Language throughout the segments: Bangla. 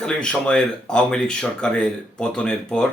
তৎকালীন সময়ের আওয়ামী লীগ সরকারের পতনের পর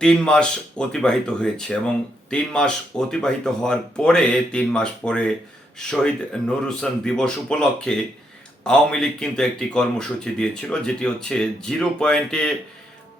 তিন মাস অতিবাহিত হয়েছে এবং তিন মাস অতিবাহিত হওয়ার পরে, তিন মাস পরে শহীদ নুর হোসেন দিবস উপলক্ষে আওয়ামী লীগ কিন্তু একটি কর্মসূচি দিয়েছিল, যেটি হচ্ছে জিরো পয়েন্টে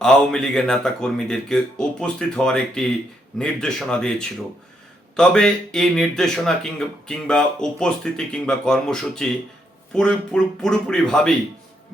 আওয়ামী লীগের নেতাকর্মীদেরকে উপস্থিত হওয়ার একটি নির্দেশনা দিয়েছিল। তবে এই নির্দেশনা কিংবা- উপস্থিতি কিংবা কর্মসূচি পুরো, পুরো- পুরোপুরিভাবেই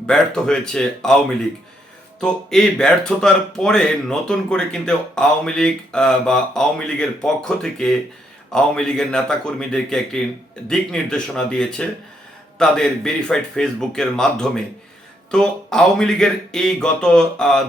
ব্যর্থ হয়েছে আওয়ামী লীগ। তো এই ব্যর্থতার পরে নতুন করে কিন্তু আওয়ামী লীগ বা আওয়ামী লীগের পক্ষ থেকে আওয়ামী লীগের নেতাকর্মীদেরকে একটি দিক নির্দেশনা দিয়েছে তাদের ভেরিফাইড ফেসবুকের মাধ্যমে। তো আওয়ামী লীগের এই গত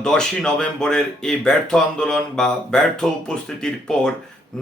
দশই নভেম্বরের এই ব্যর্থ আন্দোলন বা ব্যর্থ উপস্থিতির পর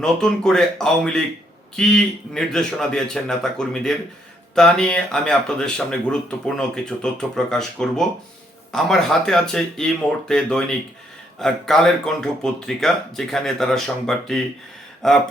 নতুন করে আওয়ামী লীগ কি নির্দেশনা দিয়েছেন নেতাকর্মীদের? তা নিয়ে আমি আপনাদের সামনে গুরুত্বপূর্ণ কিছু তথ্য প্রকাশ করব। আমার হাতে আছে এই মুহূর্তে দৈনিক কালের কণ্ঠ পত্রিকা, যেখানে তারা সংবাদটি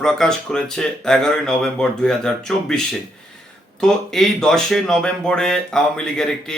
প্রকাশ করেছে এগারোই নভেম্বর দুই হাজার চব্বিশে। তো এই দশই নভেম্বরে আওয়ামী লীগের একটি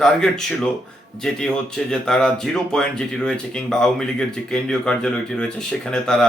টার্গেট ছিল, যেটি হচ্ছে যে তারা জিরো পয়েন্ট যেটি রয়েছে কিংবা আওয়ামী লীগের যে কেন্দ্রীয় কার্যালয়টি রয়েছে, সেখানে তারা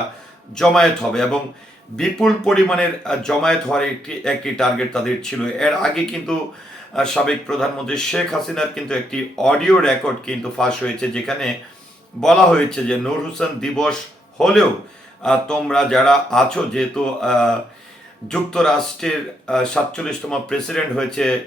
জমায়েত হবে এবং বিপুল পরিমাণের জমায়েত হওয়ার একটি একটি টার্গেট তাদের ছিল। এর আগে কিন্তু সাবেক প্রধানমন্ত্রী শেখ হাসিনার কিন্তু একটি অডিও রেকর্ড কিন্তু ফাঁস হয়েছে, যেখানে বলা হয়েছে যে নূর হোসেন দিবস হলেও তোমরা যারা আছো, যেহেতু যুক্তরাষ্ট্রের সাতচল্লিশতম প্রেসিডেন্ট হয়েছে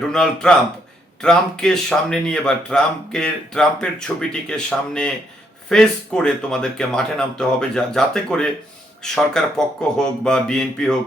ডোনাল্ড ট্রাম্প, ট্রাম্পকে সামনে নিয়ে বা ট্রাম্পকে, ট্রাম্পের ছবিটিকে সামনে ফেস করে তোমাদেরকে মাঠে নামতে হবে, যা- যাতে করে সরকার পক্ষ হোক বা বিএনপি হোক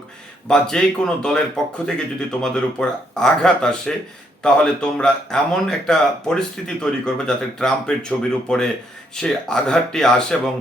বা যে কোনো দলের পক্ষ থেকে যদি তোমাদের উপর আঘাত আসে, তাহলে তোমরা এমন একটা পরিস্থিতি তৈরি করবে যাতে ট্রাম্পের ছবির উপরে সে আঘাতটি আসে এবং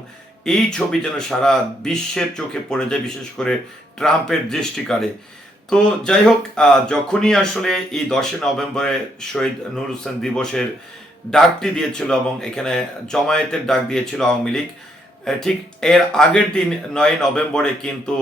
এই ছবি যেন সারা বিশ্বের চোখে পড়ে যায়, বিশেষ করে ট্রাম্পের দৃষ্টি কাড়ে তো যাই হোক যখনই আসলে এই দশই নভেম্বরে শহীদ নুর হোসেন দিবসের ডাকটি দিয়েছিল এবং এখানে জমায়েতের ডাক দিয়েছিল আওয়ামী লীগ ঠিক এর আগের দিন নয় নভেম্বরে কিন্তু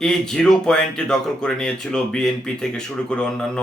এই জিরো পয়েন্টটি দখল করে নিয়েছিল বিএনপি থেকে শুরু করে অন্যান্য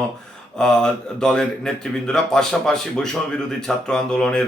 দলের নেতৃবৃন্দরা। পাশাপাশি বৈষম্য বিরোধী ছাত্র আন্দোলনের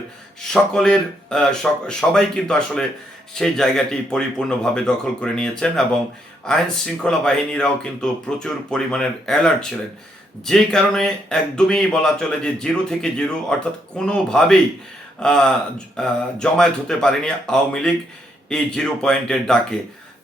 সকলের সবাই কিন্তু আসলে সেই জায়গাটি পরিপূর্ণভাবে দখল করে নিয়েছেন এবং আইন শৃঙ্খলা বাহিনীরাও কিন্তু প্রচুর পরিমাণের অ্যালার্ট ছিলেন। যে কারণে একদমই বলা চলে যে জিরো থেকে জিরো অর্থাৎ কোনোভাবেই জমায়েত হতে পারেনি আওয়ামী লীগ এই জিরো পয়েন্টের ডাকে।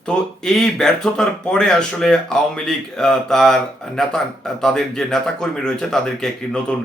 তো এই ব্যর্থতার পরে আসলে আওয়ামী লীগ তার নেতা, তাদের যে নেতাকর্মী রয়েছে, তাদেরকে একটি নতুন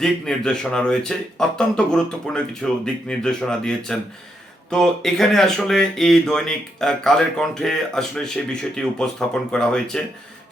দিক নির্দেশনা রয়েছে। অত্যন্ত গুরুত্বপূর্ণ কিছু দিক নির্দেশনা দিয়েছেন। তো এখানে আসলে এই দৈনিক কালের কণ্ঠে আসলে সেই বিষয়টি উপস্থাপন করা হয়েছে।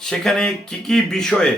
সেখানে কি কি বিষয়ে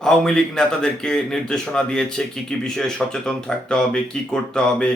আওয়ামী লীগ নেতাদেরকে নির্দেশনা দিয়েছে কি কি বিষয়ে সচেতন থাকতে হবে, কি করতে হবে,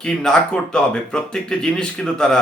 কি না করতে হবে, প্রত্যেকটি জিনিস কিন্তু তারা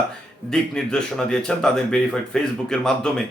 দিক নির্দেশনা দিয়েছেন তাদের ভেরিফাইড ফেসবুকের মাধ্যমে।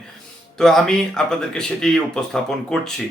তো আমি আপনাদেরকে সেটি উপস্থাপন করছি।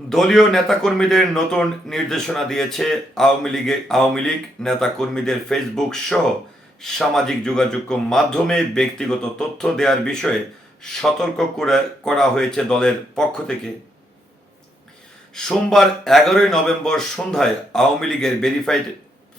দলীয় নেতাকর্মীদের নতুন নির্দেশনা দিয়েছে আওয়ামী লীগের আওয়ামী লীগ নেতাকর্মীদের ফেসবুক সহ সামাজিক যোগাযোগ মাধ্যমে ব্যক্তিগত তথ্য দেওয়ার বিষয়ে সতর্ক করে, করা হয়েছে দলের পক্ষ থেকে। সোমবার এগারোই নভেম্বর সন্ধ্যায় আওয়ামী লীগের ভেরিফাইড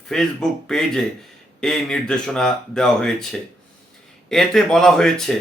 ফেসবুক পেজে এই নির্দেশনা দেওয়া হয়েছে। এতে বলা হয়েছে,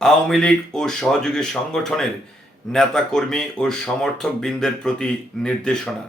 আওয়ামী লীগ ও সহযোগী সংগঠনের নেতাকর্মী ও সমর্থকবৃন্দের প্রতি নির্দেশনা।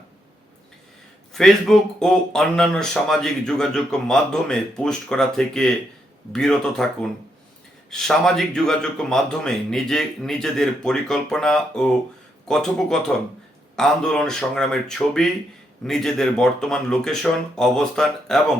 ফেসবুক ও অন্যান্য সামাজিক যোগাযোগ মাধ্যমে পোস্ট করা থেকে বিরত থাকুন। সামাজিক যোগাযোগ মাধ্যমে নিজে, নিজেদের পরিকল্পনা ও কথোপকথন আন্দোলন সংগ্রামের ছবি, নিজেদের বর্তমান লোকেশন, অবস্থান এবং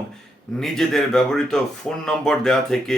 নিজেদের ব্যবহৃত ফোন নম্বর দেওয়া থেকে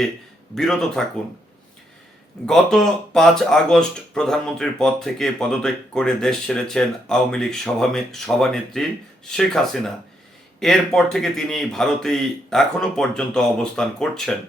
বিরত থাকুন। গত পাঁচ আগস্ট প্রধানমন্ত্রীর পদ থেকে পদত্যাগ করে দেশ ছেড়েছেন আওয়ামী লীগ সভানেত্রী শেখ হাসিনা। এরপর থেকে তিনি ভারতেই এখনও পর্যন্ত অবস্থান করছেন।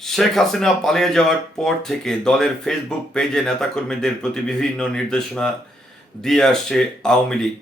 শেখ হাসিনা পালিয়ে যাওয়ার পর থেকে দলের ফেসবুক পেজে নেতাকর্মীদের প্রতি বিভিন্ন নির্দেশনা দিয়ে আসছে আওয়ামী লীগ।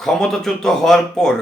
ক্ষমতাচ্যুত হওয়ার পর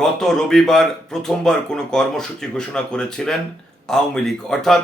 গত রবিবার প্রথমবার কোনো কর্মসূচি ঘোষণা করেছিলেন আওয়ামী লীগ। অর্থাৎ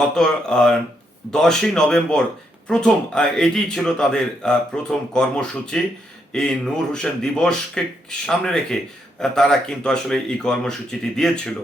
গত দশই নভেম্বর প্রথম এটি ছিল তাদের প্রথম কর্মসূচি। এই নূর হোসেন দিবসকে সামনে রেখে তারা কিন্তু আসলে এই কর্মসূচিটি দিয়েছিল।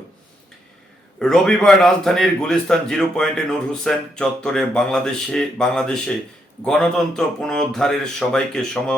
রবিবার রাজধানীর গুলিস্তান জিরো পয়েন্টে নূর হোসেন চত্বরে বাংলাদেশে বাংলাদেশে গণতন্ত্র পুনরুদ্ধারের সবাইকে সম,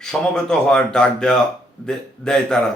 সমবেত হওয়ার ডাক দেওয়া দেয় তারা।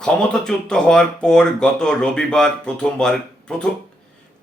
ক্ষমতাচ্যুত হওয়ার পর গত রবিবার প্রথমবার, প্রথম,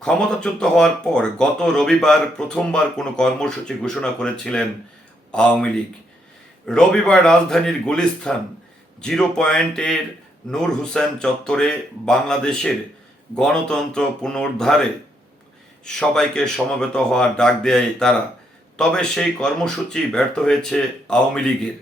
ক্ষমতাচ্যুত হওয়ার পর গত রবিবার প্রথমবার কোনো কর্মসূচি ঘোষণা করেছিলেন আওয়ামী লীগ। রবিবার রাজধানীর গুলিস্তান, জিরো পয়েন্টের নূর হোসেন চত্বরে বাংলাদেশের গণতন্ত্র পুনরুদ্ধারে সবাইকে সমবেত হওয়ার ডাক দেয় তারা। তবে সেই কর্মসূচি ব্যর্থ হয়েছে আওয়ামী লীগের।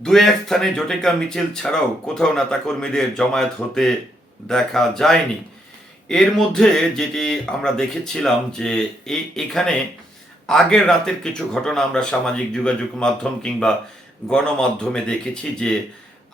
দু এক স্থানে জটিকা মিছিল ছাড়াও কোথাও নেতাকর্মীদের জমায়েত হতে দেখা যায়নি। এর মধ্যে যেটি আমরা দেখেছিলাম যে এই এখানে আগের রাতের কিছু ঘটনা আমরা সামাজিক যোগাযোগ মাধ্যম কিংবা গণমাধ্যমে দেখেছি যে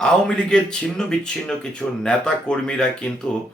আওয়ামী লীগের ছিন্ন বিচ্ছিন্ন কিছু নেতা কর্মীরা কিন্তু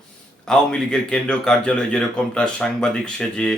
আওয়ামী লীগের কেন্দ্রীয় কার্যালয়ে যেরকমটা সাংবাদিক সেজে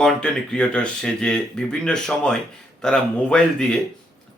কন্টেন্ট ক্রিয়েটর সেজে, বিভিন্ন সময় তারা মোবাইল দিয়ে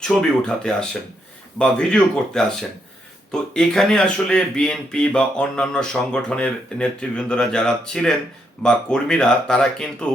ছবি উঠাতে আসেন বা ভিডিও করতে আসেন। তো এখানে আসলে বিএনপি বা অন্যান্য সংগঠনের নেতৃবৃন্দরা যারা ছিলেন বা কর্মীরা, তারা কিন্তু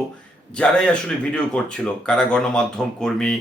যারাই আসলে ভিডিও করছিল, কারা গণমাধ্যম কর্মী,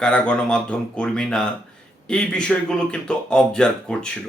কারা গণমাধ্যম কর্মী না, এই বিষয়গুলো কিন্তু অবজার্ভ করছিল।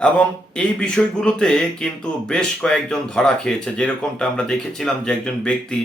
এবং এই বিষয়গুলোতে কিন্তু বেশ কয়েকজন ধরা খেয়েছে। যেরকমটা আমরা দেখেছিলাম যে একজন ব্যক্তি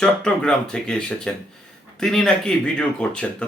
চট্টগ্রাম থেকে এসেছেন। তিনি নাকি ভিডিও করছেন। তো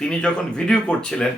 তিনি যখন ভিডিও করছিলেন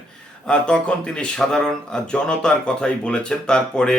তখন তিনি সাধারণ জনতার কথাই বলেছেন। তারপরে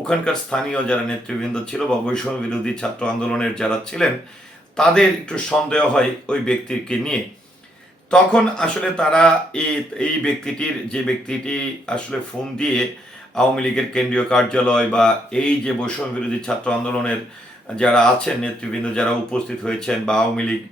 ওখানকার স্থানীয় যারা নেতৃবৃন্দ ছিল বা বৈষম্য বিরোধী ছাত্র আন্দোলনের যারা ছিলেন, তাদের একটু সন্দেহ হয় ওই ব্যক্তিকে নিয়ে। তখন আসলে তারা এই এই ব্যক্তিটির, যে ব্যক্তিটি আসলে ফোন দিয়ে আওয়ামী লীগের কেন্দ্রীয় কার্যালয় বা এই যে বৈষম্য বিরোধী ছাত্র আন্দোলনের যারা আছেন, নেতৃবৃন্দ যারা উপস্থিত হয়েছেন বা আওয়ামী লীগ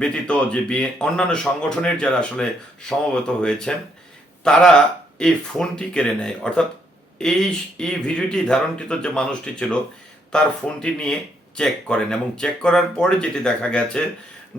ব্যতীত যে অন্যান্য সংগঠনের যারা আসলে সমবেত হয়েছেন, তারা এই ফোনটি কেড়ে নেয়। অর্থাৎ এই এই ভিডিওটি ধারণকৃত যে মানুষটি ছিল, তার ফোনটি নিয়ে চেক করেন এবং চেক করার পরে যেটি দেখা গেছে,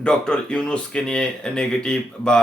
ডক্টর ইউনুসকে নিয়ে নেগেটিভ বা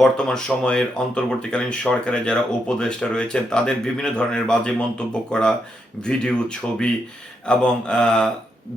বর্তমান সময়ের অন্তর্বর্তীকালীন সরকারের যারা উপদেষ্টা রয়েছেন, তাদের বিভিন্ন ধরনের বাজে মন্তব্য করা, ভিডিও, ছবি এবং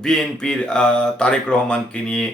বিএনপির তারেক রহমানকে নিয়ে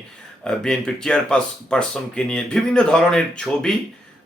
বিএনপির চেয়ারপারসনকে নিয়ে বিভিন্ন ধরনের ছবি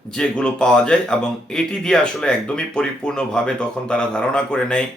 যেগুলো পাওয়া যায় এবং এটি দিয়ে আসলে একদমই পরিপূর্ণভাবে তখন তারা ধারণা করে নেয়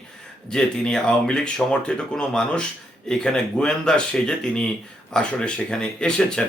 যে তিনি আওয়ামী লীগ সমর্থিত কোনো মানুষ। এখানে গোয়েন্দা সেজে তিনি আসলে সেখানে এসেছেন।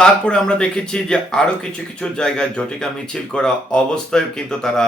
তারপরে আমরা দেখেছি যে আরও কিছু কিছু জায়গায় জটিকা মিছিল করা অবস্থায় কিন্তু তারা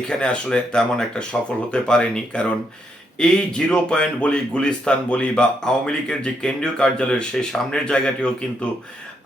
এখানে আসলে তেমন একটা সফল হতে পারেনি। কারণ এই জিরো পয়েন্ট বলি, গুলিস্তান বলি বা আওয়ামী লীগের যে কেন্দ্রীয় কার্যালয়ের সেই সামনের জায়গাটিও কিন্তু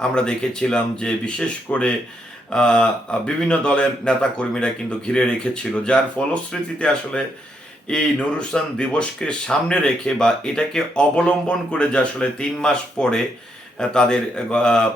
আমরা দেখেছিলাম যে বিশেষ করে বিভিন্ন দলের নেতা কর্মীরা কিন্তু ঘিরে রেখেছিল। যার ফলশ্রুতিতে আসলে এই নুরুসান দিবসকে সামনে রেখে বা এটাকে অবলম্বন করে যে আসলে তিন মাস পরে তাদের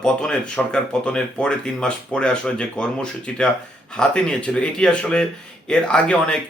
পতনের, সরকার পতনের পরে, তিন মাস পরে আসলে যে কর্মসূচিটা হাতে নিয়েছিল, এটি আসলে এর আগে অনেক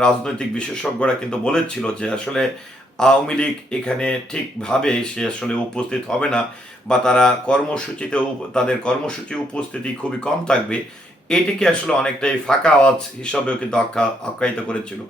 রাজনৈতিক বিশেষজ্ঞরা কিন্তু বলেছিল যে আসলে আওয়ামী লীগ এখানে ঠিকভাবে সে আসলে উপস্থিত হবে না বা তারা কর্মসূচিতে তাদের কর্মসূচি উপস্থিতি খুবই কম থাকবে। এটিকে আসলে অনেকটাই ফাঁকা আওয়াজ হিসাবেও কিন্তু আখ্যা- আখ্যায়িত করেছিল।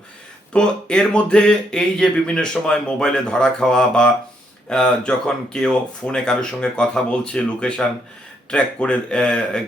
তো এর মধ্যে এই যে বিভিন্ন সময় মোবাইলে ধরা খাওয়া বা যখন কেউ ফোনে কারোর সঙ্গে কথা বলছে, লোকেশন ট্র্যাক করে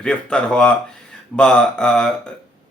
গ্রেফতার হওয়া বা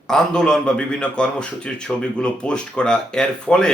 আন্দোলন বা বিভিন্ন কর্মসূচির ছবিগুলো পোস্ট করা, এর ফলে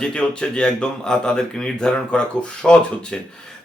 যেটি হচ্ছে যে একদম তাদেরকে নির্ধারণ করা খুব সহজ হচ্ছে।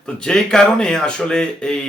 তো যেই কারণে আসলে এই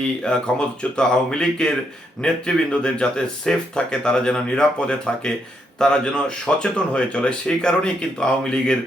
ক্ষমতাচ্যুত আওয়ামী লীগের নেতৃবৃন্দদের যাতে সেফ থাকে, তারা যেন নিরাপদে থাকে তারা যেন সচেতন হয়ে চলে। সেই কারণেই কিন্তু আওয়ামী লীগের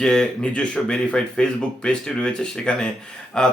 যে নিজস্ব ভেরিফাইড ফেসবুক পেজটি রয়েছে, সেখানে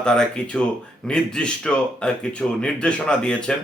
তারা কিছু নির্দিষ্ট কিছু নির্দেশনা দিয়েছেন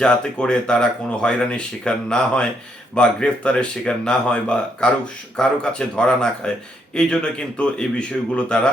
যাতে করে তারা কোনো হয়রানির শিকার না হয় বা গ্রেফতারের শিকার না হয় বা কারও কারও কাছে ধরা না খায়। এই জন্য কিন্তু এই বিষয়গুলো তারা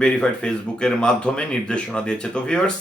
ভেরিফাইড ফেসবুকের মাধ্যমে নির্দেশনা দিয়েছে। তো ভিউয়ার্স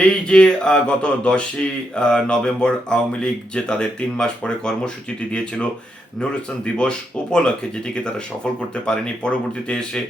এই যে গত দশই নভেম্বর আওয়ামী লীগ যে তাদের তিন মাস পরে কর্মসূচিটি দিয়েছিল নুর হোসেন দিবস উপলক্ষে, যেটিকে তারা সফল করতে পারেনি, পরবর্তীতে এসে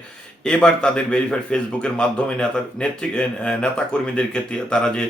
এবার তাদের ভেরিফাইড ফেসবুকের মাধ্যমে নেতা, নেত্রী নেতা কর্মীদেরকে তারা যে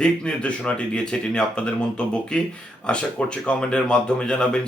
দিক নির্দেশনাটি দিয়েছে, এটি নিয়ে আপনাদের মন্তব্য কি? আশা করছি কমেন্টের মাধ্যমে জানাবেন।